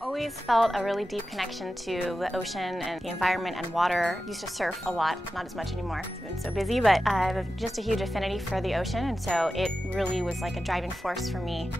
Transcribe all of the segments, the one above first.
always felt a really deep connection to the ocean and the environment and water. Used to surf a lot, not as much anymore. It's been so busy, but I have just a huge affinity for the ocean, and so it really was like a driving force for me.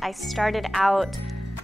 I started out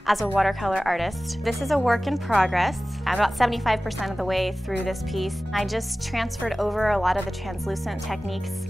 as a watercolor artist. This is a work in progress. I'm about 75% of the way through this piece. I just transferred over a lot of the translucent techniques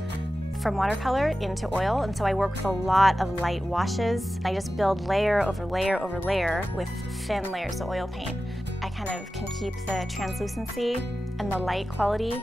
from watercolor into oil, and so I work with a lot of light washes. I just build layer over layer over layer with thin layers of oil paint. I kind of can keep the translucency and the light quality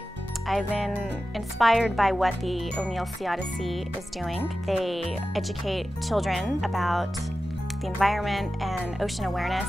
I've been inspired by what the O'Neill Sea Odyssey is doing. They educate children about the environment and ocean awareness.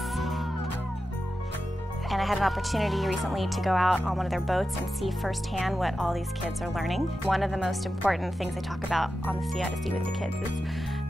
And I had an opportunity recently to go out on one of their boats and see firsthand what all these kids are learning. One of the most important things I talk about on the Sea Odyssey with the kids is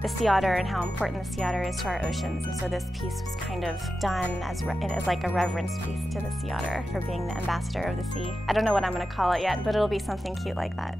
the sea otter and how important the sea otter is to our oceans. And so this piece was kind of done as, as like a reverence piece to the sea otter for being the ambassador of the sea. I don't know what I'm going to call it yet, but it'll be something cute like that.